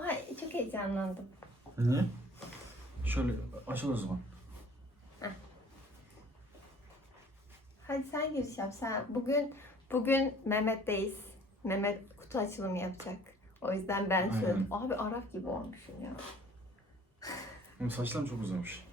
Oha çok heyecanlandım. Niye? Şöyle açıl o zaman. Hadi sen giriş yap. Sen bugün bugün Mehmet'teyiz. Mehmet kutu açılımı yapacak. O yüzden ben Aynen. söyledim. Abi Arap gibi olmuşum ya. Benim saçlarım çok uzamış.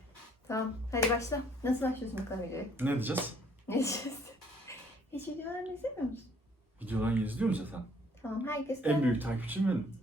Tamam. Hadi başla. Nasıl başlıyorsun bakalım videoya? Ne diyeceğiz? Ne diyeceğiz? Hiç videolarını izlemiyor musun? Videodan izliyor musun zaten? Tamam. Herkes En büyük takipçim benim.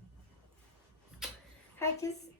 Herkes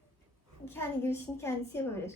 kendi girişini kendisi yapabilir.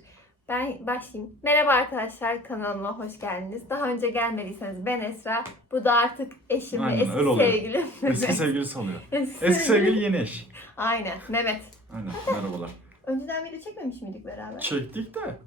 Ben başlayayım. Merhaba arkadaşlar kanalıma hoş geldiniz. Daha önce gelmediyseniz ben Esra. Bu da artık eşim ve Aynen, eski öyle oluyor. sevgilim. Eski sevgilisi oluyor. Eski Eski sevgili yeni eş. Aynen Mehmet. Aynen merhabalar. Önceden video çekmemiş miydik beraber? Çektik de.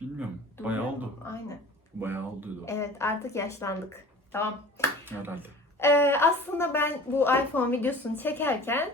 Bilmiyorum. Bayağı oldu. Aynen. Bayağı olduydu. Evet artık yaşlandık. Tamam. Herhalde. Ee, aslında ben bu iPhone videosunu çekerken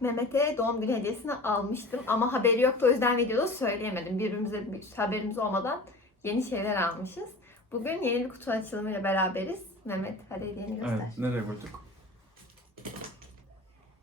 Mehmet'e doğum günü hediyesini almıştım ama haberi yoktu o yüzden videoda söyleyemedim. Birbirimize bir haberimiz olmadan yeni şeyler almışız. Bugün yeni bir kutu açılımıyla beraberiz. Mehmet hadi hediyeni göster. Evet. Nereye koyduk?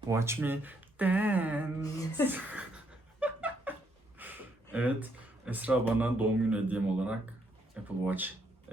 Watch me dance. evet. Esra bana doğum günü hediyem olarak Apple Watch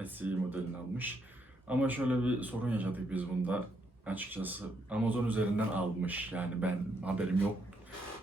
SE modelini almış. Ama şöyle bir sorun yaşadık biz bunda. Açıkçası Amazon üzerinden almış. Yani ben haberim yok.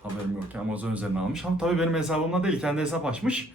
Haberim yok ki Amazon üzerinden almış. Ama tabii benim hesabımla değil. Kendi hesap açmış.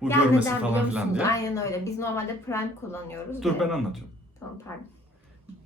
Bu Yani görmesi neden falan biliyor filan musunuz? diye. Aynen öyle. Biz normalde Prime kullanıyoruz. Dur ve- ben anlatıyorum. Tamam pardon.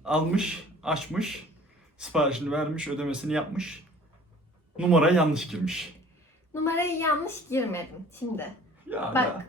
almış, açmış, siparişini vermiş, ödemesini yapmış. Numaraya yanlış girmiş. Numarayı yanlış girmedim şimdi. Ya, Bak, ya.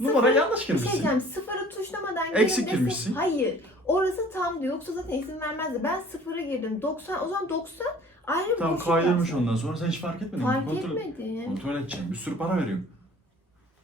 Numaraya yanlış Bir şey girmişsin. diyeceğim. Sıfırı tuşlamadan Eksik girmişsin. Hayır. Orası tamdı. Yoksa zaten izin vermezdi. Ben sıfırı girdim. 90. O zaman 90 ayrı bir Tamam boşluk kaydırmış yazsın. ondan sonra sen hiç fark etmedin mi? Fark Kontrol, etmedi. kontrol edeceğim. Bir sürü para veriyorum.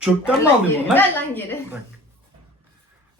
Çöpten mi lan alayım geri? Ver lan geri. Bırak.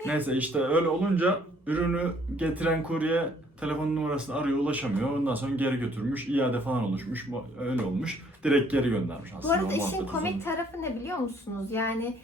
Neyse işte öyle olunca ürünü getiren kurye telefon numarasını arıyor ulaşamıyor. Ondan sonra geri götürmüş. iade falan oluşmuş. Bu- Öyle olmuş. Direkt geri göndermiş Bu aslında. arada o işin muhabbet komik tarafı ne biliyor musunuz? Yani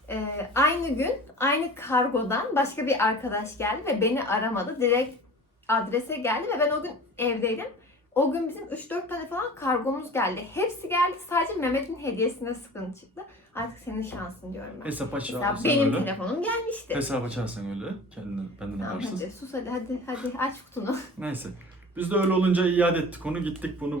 e, aynı gün aynı kargodan başka bir arkadaş geldi ve beni aramadı. Direkt adrese geldi ve ben o gün evdeydim. O gün bizim 3-4 tane falan kargomuz geldi. Hepsi geldi. Sadece Mehmet'in hediyesinde sıkıntı çıktı. Artık senin şansın diyorum ben. Hesap Mesela açarsan benim öyle. telefonum gelmişti. Hesap açarsan öyle. Kendini benden Tamam habersiz. hadi sus hadi hadi hadi aç kutunu. Neyse. Biz de öyle olunca iade ettik onu. Gittik bunu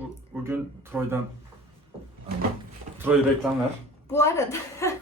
bu- bugün Troy'dan Troy reklam ver. Bu arada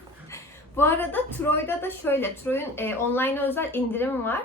bu arada Troy'da da şöyle Troy'un e, online özel indirimi var.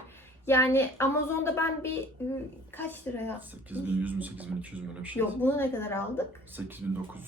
Yani Amazon'da ben bir e, kaç liraya 8100 mü 8200 mü öyle bir şey. Yok bunu ne kadar aldık? 8900.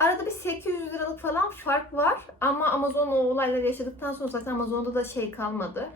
Arada bir 800 liralık falan fark var ama Amazon o olayları yaşadıktan sonra zaten Amazon'da da şey kalmadı.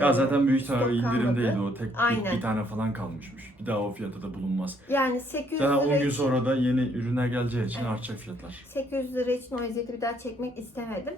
Ya Ee, zaten büyük ihtimalle indirimdeydi o tek bir, Aynen. bir tane falan kalmışmış. Bir daha o fiyata da bulunmaz. Yani 800 Zaten 10 lira gün için, sonra da yeni ürünler geleceği için Evet. artacak fiyatlar. 800 lira için o eziyeti bir daha çekmek istemedim.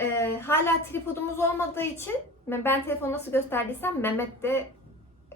Ee, hala tripodumuz olmadığı için ben telefonu nasıl gösterdiysem Mehmet de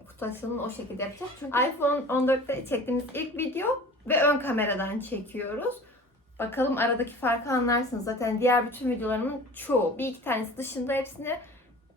kutu açılımını o şekilde yapacak. Çünkü iPhone 14'te çektiğimiz ilk video ve ön kameradan çekiyoruz. Bakalım aradaki farkı anlarsınız. Zaten diğer bütün videolarımın çoğu, bir iki tanesi dışında hepsini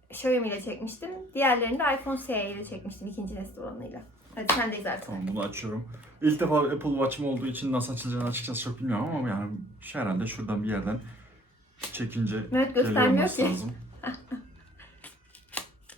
Xiaomi ile çekmiştim. Diğerlerini de iPhone SE ile çekmiştim ikinci nesil olanıyla. Hadi sen de izlersin. Tamam bunu açıyorum. İlk defa Apple Watch'ım olduğu için nasıl açılacağını açıkçası çok bilmiyorum ama yani şu herhalde şuradan bir yerden çekince geliyor göstermiyor ki. lazım.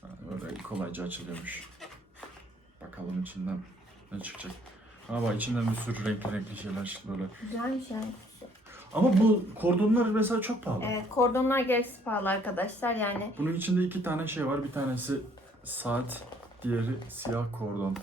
Ha, Öyle kolayca açılıyormuş. Bakalım içinden ne çıkacak. Bak içinden bir sürü renkli renkli şeyler böyle. Güzelmiş yani. Ama bu kordonlar mesela çok pahalı. Evet, kordonlar gereksiz pahalı arkadaşlar. Yani Bunun içinde iki tane şey var. Bir tanesi saat, diğeri siyah kordon.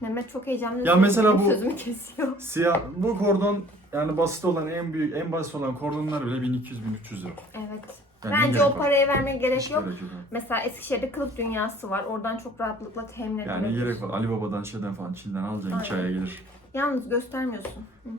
Mehmet çok heyecanlı. Ya mesela bu- Sözümü kesiyor. Siyah bu kordon yani basit olan en büyük en basit olan kordonlar bile 1200-1300 lira. Evet. Yani Bence o paraya vermeye gerek yok. gerek yok. Mesela Eskişehir'de kılıf dünyası var. Oradan çok rahatlıkla temin edilebilir. Yani gerek var. Ali Baba'dan şeyden falan Çin'den alacaksın Aynen. iki aya gelir. Yalnız göstermiyorsun. Hı.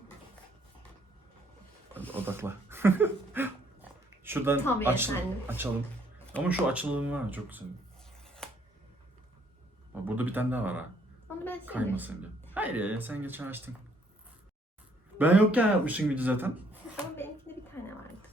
Odakla. Şuradan Tabii aç, efendim. açalım. Ama şu açılımı var çok güzel. Bak burada bir tane daha var ha. Onu ben. Kaymasın diye. Hayır ya sen geçen açtın. Ben yokken yapmıştın video zaten. Ama benimkinde bir tane vardı.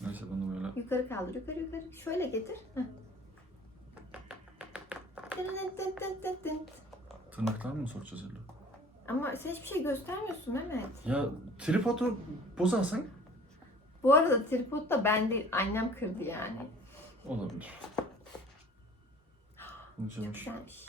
Neyse bunu böyle. Yukarı kaldır. Yukarı yukarı. Şöyle getir. Heh. Tırnaklar mı sokacağız öyle? Ama sen hiçbir şey göstermiyorsun Mehmet. Ya tripodu bozarsan Bu arada tripod da ben değil annem kırdı yani. olabilir. İçin hoş. Güzelmiş.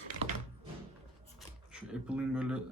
Şu Apple'ın böyle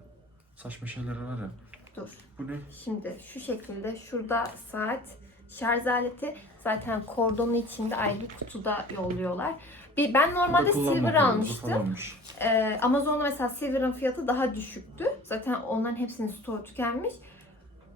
saçma şeyleri var ya. Dur. Bu ne? Şimdi şu şekilde şurada saat şarj aleti zaten kordonun içinde ayrı kutuda yolluyorlar. Bir, ben normalde silver almıştım. Ee, Amazon'da mesela silver'ın fiyatı daha düşüktü. Zaten onların hepsinin stoğu tükenmiş.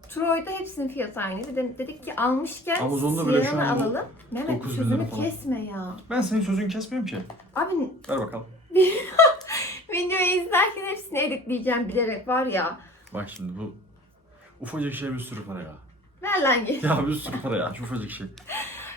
Troy'da hepsinin fiyatı aynıydı. Dedik ki almışken Amazon'da bile şu an alalım. Mehmet 9 bin lira sözünü falan. kesme ya. Ben senin sözünü kesmiyorum ki. Abi Ver bakalım. videoyu izlerken hepsini editleyeceğim bilerek var ya. Bak şimdi bu ufacık şey bir sürü para ya. Ver lan gel. Ya bir sürü para ya şu ufacık şey.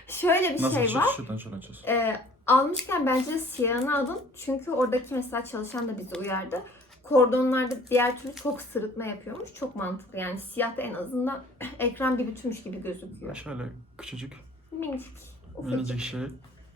Şöyle bir Nasıl şey açacağız? var. Şuradan şöyle açacağız. Ee, almışken bence siyahını alın. Çünkü oradaki mesela çalışan da bizi uyardı. Kordonlarda diğer türlü çok sırıtma yapıyormuş. Çok mantıklı yani. Siyahta en azından ekran bir bütünmüş gibi gözüküyor. Şöyle küçücük, Minicik. ufacık. minicik şey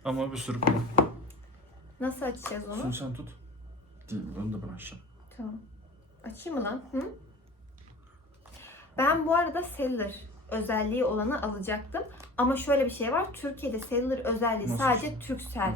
ama bir sürü para. Nasıl açacağız onu? Şunu sen tut. Değil, onu da ben açacağım. Tamam. Açayım mı lan? Hı? Ben bu arada Cellular özelliği olanı alacaktım. Ama şöyle bir şey var. Türkiye'de Cellular özelliği Nasıl sadece Turkcell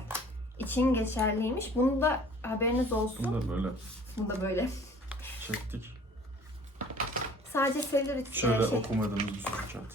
için geçerliymiş. Bunu da haberiniz olsun. Bunu da böyle Bunu da böyle. çektik. Sadece Cellular için Şöyle şey. okumadığımız bir sürü kağıt.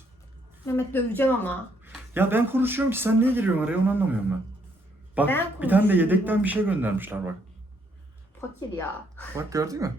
Mehmet döveceğim ama. Ya ben konuşuyorum ki sen niye giriyorsun araya onu anlamıyorum ben. Bak Ben bir tane de yedekten bir şey göndermişler bak. Fakir ya. Bak gördün mü?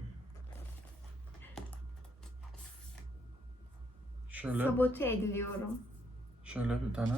Şöyle, Sabote ediliyorum. şöyle bir tane.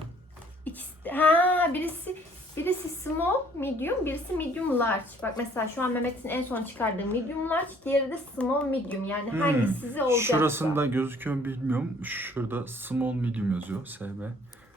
İkisi, ha birisi birisi small, medium, birisi medium large. Bak mesela şu an Mehmet'in en son çıkardığı medium large, diğeri de small medium. Yani Hmm. hangisi size olacaksa. Şurasında gözüküyor mu bilmiyorum. Şurada small medium yazıyor. SB.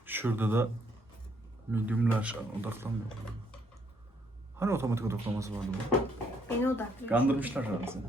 Şurada da medium large odaklanmıyor. Hani otomatik odaklaması vardı bu? Beni odaklıyor. Kandırmışlar herhalde seni.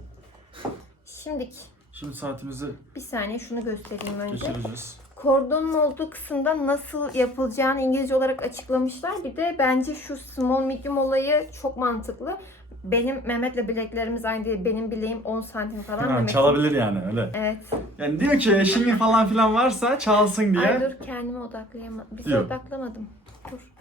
Şimdiki Şimdi saatimizi bir saniye şunu göstereyim önce. geçireceğiz. Kordonun olduğu kısımda nasıl yapılacağını İngilizce olarak açıklamışlar. Bir de bence şu small medium olayı çok mantıklı. Benim Mehmet'le bileklerimiz aynı değil. Benim bileğim 10 santim falan. Ha, Mehmet'in- çalabilir yani öyle. Evet. Yani diyor ki eşimin falan filan varsa çalsın diye. Ay dur kendime odaklayamadım. Bize Yok. odaklamadım. Dur.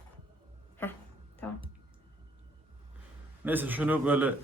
Neyse şunu böyle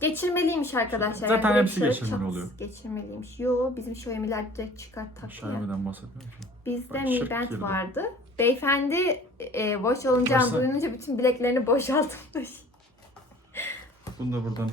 Geçirmeliymiş arkadaşlar. Zaten böyle hepsi şöyle geçirmeli oluyor. Geçirmeliymiş. Yo bizim şu emiler direkt çıkart tak ya. Xiaomi'den bahsetmiyorum ki. Bizde Bak, Mi şık Band girdi. vardı. Beyefendi e, boş olunca Nasıl? duyunca bütün bileklerini boşaltmış. Bunu da buradan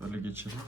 böyle geçireyim.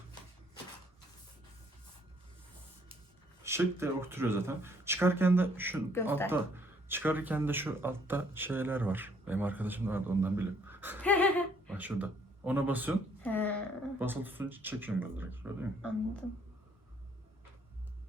Şık de oturuyor zaten. Çıkarken de şu Göster. altta çıkarırken de şu altta şeyler var. Benim arkadaşım da vardı ondan biliyorum. Bak şurada. Ona basıyorsun. He, Basılı tutunca çekiyorum böyle direkt. Gördün mü? anladım.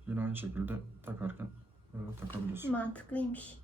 Yine aynı şekilde takarken böyle takabiliyorsun. Mantıklıymış.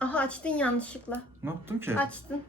Aha açtın yanlışlıkla. Ne yaptım ki? Açtın.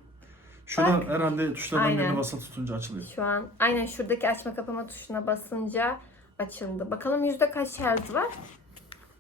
Şuradan herhalde tuşlardan Aynen. birini basılı tutunca açılıyor. Şu an aynen şuradaki açma kapama tuşuna basınca açıldı. Bakalım yüzde kaç şarjı var?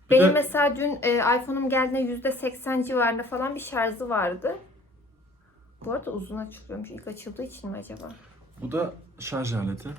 Bir Benim de- mesela dün e, iPhone'um geldiğinde yüzde 80 civarında falan bir şarjı vardı. Bu arada uzun açılıyormuş. İlk açıldığı için mi acaba? Bu da şarj aleti.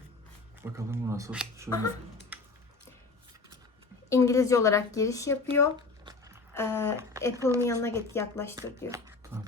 Bakalım bu nasıl? Şöyle İngilizce olarak giriş yapıyor. Ee, Apple'ın yanına git yaklaştır diyor. Tamam.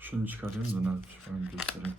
Şunu çıkarayım da ne şöyle göstereyim.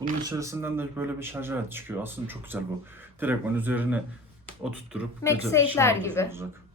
Bunun içerisinden de böyle bir şarj aleti çıkıyor. Aslında çok güzel bu. Direkt onun üzerine oturtturup MagSafe'ler şarj gibi.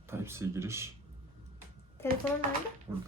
Type-C giriş Telefonu nerede? burada.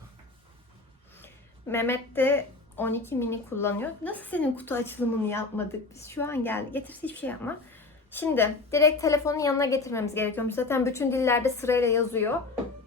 Mehmet de 12 mini kullanıyor. Nasıl senin kutu açılımını yapmadık? Biz şu an geldi. Getirse hiçbir şey yapma. Şimdi direkt telefonun yanına getirmemiz gerekiyormuş. Zaten bütün dillerde sırayla yazıyor.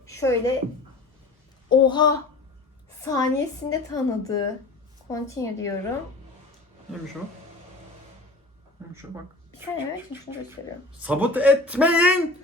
Şöyle oha saniyesinde tanıdı. Continue diyorum. Neymiş o? Neymiş o bak. Bir saniye Mehmet şimdi şunu gösteriyorum. Sabote etmeyin!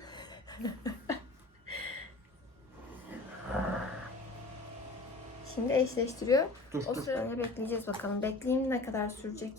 Şimdi eşleştiriyor. Dur O dur. sırada bekleyeceğiz bakalım. Bekleyeyim ne kadar sürecek.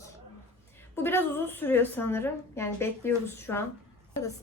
Bu biraz uzun sürüyor sanırım. Yani bekliyoruz şu an.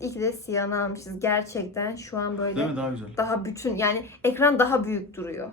İyi ki de siyahını almışız. Gerçekten şu an böyle Değil mi daha güzel? daha bütün yani ekran daha büyük duruyor.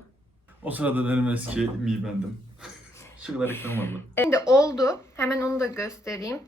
O sırada benim eski Mi bendim. Şu kadar ekranım vardı. Şimdi oldu. Hemen onu da göstereyim.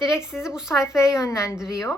Direkt sizi bu sayfaya yönlendiriyor.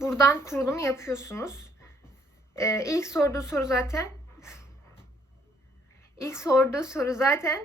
Buradan kurulumu yapıyorsunuz. Ee, ilk sorduğu soru zaten İlk sorduğu soru zaten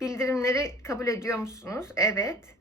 bildirimleri kabul ediyor musunuz? Evet.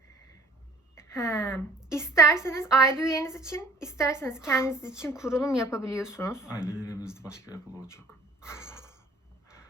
Ha. İsterseniz aile üyeniz için, isterseniz kendiniz için kurulum yapabiliyorsunuz. Aile üyemizde başka Apple Watch yok.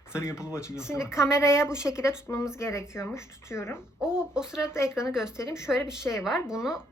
Senin Apple Watch'ın yok Şimdi kameraya bu şekilde tutmamız gerekiyormuş. Tutuyorum. O, o sırada ekranı göstereyim. Şöyle bir şey var. Bunu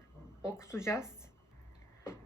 okutacağız.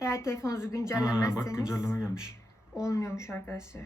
Eğer telefonunuzu Ha, güncellemezseniz bak güncelleme gelmiş. olmuyormuş arkadaşlar.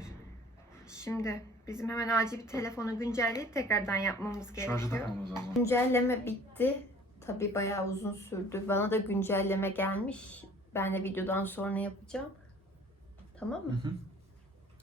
Şimdi bizim hemen acil bir telefonu güncelleyip tekrardan yapmamız Şarjı gerekiyor. takmamız lazım. Güncelleme bitti. Tabii bayağı uzun sürdü. Bana da güncelleme gelmiş. Ben de videodan sonra yapacağım. Tamam Hı mı? hı.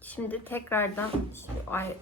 Şimdi tekrardan şimdi ay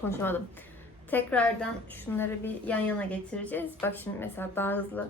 konuşamadım. Tekrardan şunları bir yan yana getireceğiz. Bak şimdi mesela daha hızlı.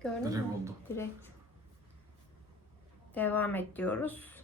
Gördün Direkt mü? oldu. Direkt. Devam et diyoruz.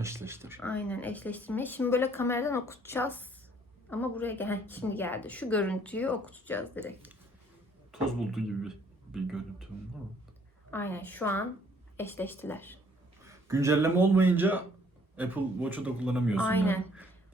Eşleştir. Aynen eşleştirmeyi. Şimdi böyle kameradan okutacağız. Ama buraya gel. Şimdi geldi. Şu görüntüyü okutacağız direkt. Toz bulduğu gibi bir, bir görüntü var mı? Aynen şu an eşleştiler. Güncelleme olmayınca Apple Watch'u da kullanamıyorsun Aynen. yani.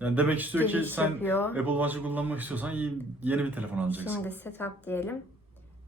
Yani demek istiyor ki Giriş sen yapıyor. Apple Watch'ı kullanmak istiyorsan yeni bir telefon alacaksın. Şimdi setup diyelim.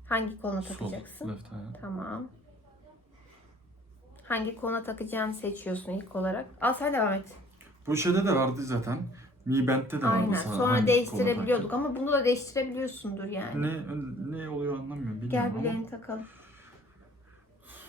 Hangi koluna Sol, takacaksın? left hand. Tamam. Hangi koluna takacağını seçiyorsun ilk olarak. Al sen devam et. Bu şeyde de vardı zaten. Mi Band'de de vardı. Aynen. sana Sonra hangi değiştirebiliyorduk koluna ama bunu da değiştirebiliyorsundur yani. Ne, ne oluyor anlamıyorum. Bilmiyorum Gel ama. bileğini takalım.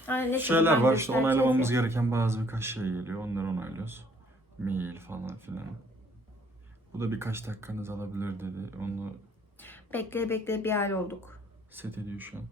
Aynen, ne Şeyler şekilde var işte göstereceğiz onaylamamız ya. gereken bazı birkaç şey geliyor. Onları onaylıyoruz. Mail falan filan. Bu da birkaç dakikanız alabilir dedi. Onu Bekle bekle bir hal olduk. set ediyor şu an.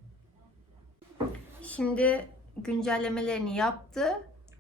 Şimdi güncellemelerini yaptı.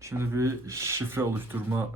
Şimdi bir şifre oluşturma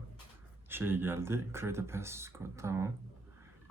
şeyi geldi. A passcode tamam.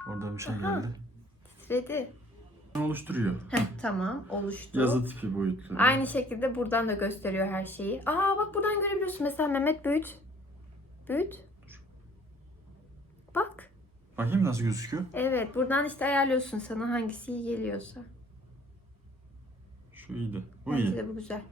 Orada bir şey Aha. geldi. Titredi. Oluşturuyor. Heh, tamam oluştu. Yazı tipi boyutlu. Aynı şekilde buradan da gösteriyor her şeyi. Aa bak buradan görebiliyorsun. Mesela Mehmet büyüt. Büyüt. Bak. Bakayım nasıl gözüküyor. Evet buradan işte ayarlıyorsun sana hangisi iyi geliyorsa. Şu iyiydi. Bu Bence iyi. de bu güzel.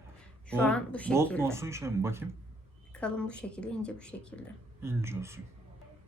Şu Bold- an bu şekilde. Bold mu olsun şey mi? Bakayım. Kalın bu şekilde, ince bu şekilde. İnce olsun.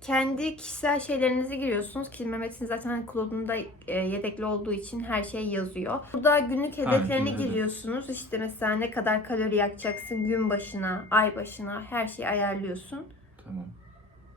Kendi kişisel şeylerinizi giriyorsunuz ki Mehmet'in zaten hani e, yedekli olduğu için her şey yazıyor. Burada günlük hedeflerini hedef. giriyorsunuz. İşte mesela ne kadar kalori yakacaksın gün başına, ay başına her şeyi ayarlıyorsun. Tamam.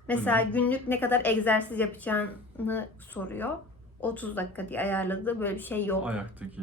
Mesela günlük ne kadar egzersiz yapacağını soruyor. 30 dakika diye ayarladığı böyle bir şey yok. Ayaktaki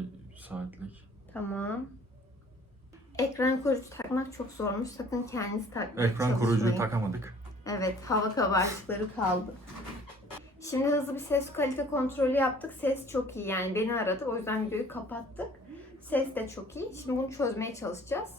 saatlik. Tamam. Ekran koruyucu takmak çok zormuş. Sakın kendiniz takmaya Ekran koruyucuyu takamadık. Evet, hava kabarcıkları kaldı. Şimdi hızlı bir ses kalite kontrolü yaptık. Ses çok iyi yani beni aradı. O yüzden videoyu kapattık. Ses de çok iyi. Şimdi bunu çözmeye çalışacağız.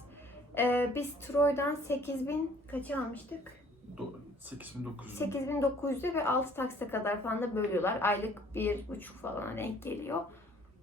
Ee, biz Troy'dan 8000 kaça almıştık? Do- 8900. 8900'de ve 6 taksite kadar falan da bölüyorlar. Aylık 1,5 falan denk geliyor.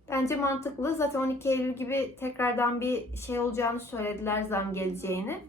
Bence mantıklı. Zaten 12 Eylül gibi tekrardan bir şey olacağını söylediler zam geleceğini.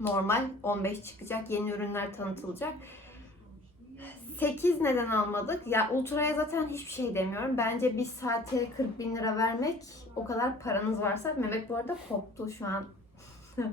Normal 15 çıkacak. Yeni ürünler tanıtılacak. 8 neden almadık? Ya Ultra'ya zaten hiçbir şey demiyorum. Bence bir saate 40 bin lira vermek o kadar paranız varsa. Mehmet bu arada koptu şu an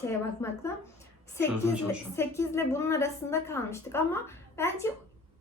şeye bakmakla. 8 Çözmeye ile, çalışıyorum. 8 ile bunun arasında kalmıştık ama bence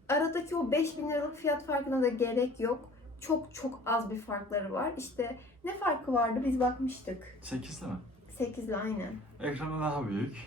aradaki o 5 bin liralık fiyat farkına da gerek yok. Çok çok az bir farkları var. İşte ne farkı vardı biz bakmıştık. 8 mi? 8 ile aynen. Ekranı daha büyük.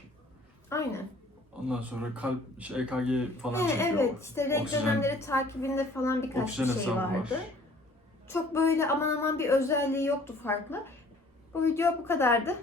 Aynen. Ondan sonra kalp, şey, EKG falan He, çekiyor. evet işte renk Oksijen- dönemleri takibinde falan birkaç Oksijen bir şey hesabı vardı. var. Çok böyle aman aman bir özelliği yoktu farklı. Bu video bu kadardı.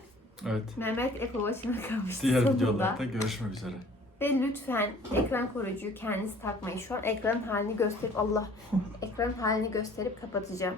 Evet. Mehmet Apple Watch'ına kavuştu Diğer sonunda. videolarda görüşmek üzere. Ve lütfen ekran koruyucuyu kendiniz takmayın. Şu an ekran halini gösterip Allah ekran halini gösterip kapatacağım.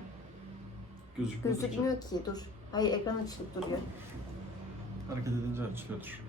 Gözükmüyor. Gözükmüyor ki dur. Hayır ekran açılıp duruyor. Hareket edince açılıyordur.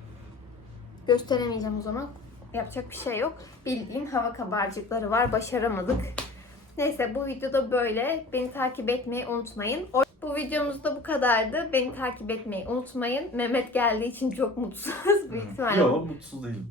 Gösteremeyeceğim o zaman. Yapacak bir şey yok. Bildiğin hava kabarcıkları var. Başaramadık. Neyse bu videoda böyle. Beni takip etmeyi unutmayın. O- Bu videomuz da bu kadardı. Beni takip etmeyi unutmayın. Mehmet geldiği için çok mutsuz. Büyük ihtimalle. Yok mutsuz değilim.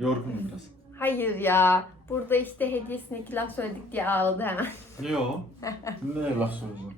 Yorgunum biraz. Hayır ya. Burada işte hediyesine iki laf söyledik diye ağladı hemen. Yok. ne laf söyleyeceğim?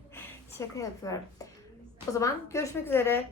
Şaka yapıyorum. O zaman görüşmek üzere.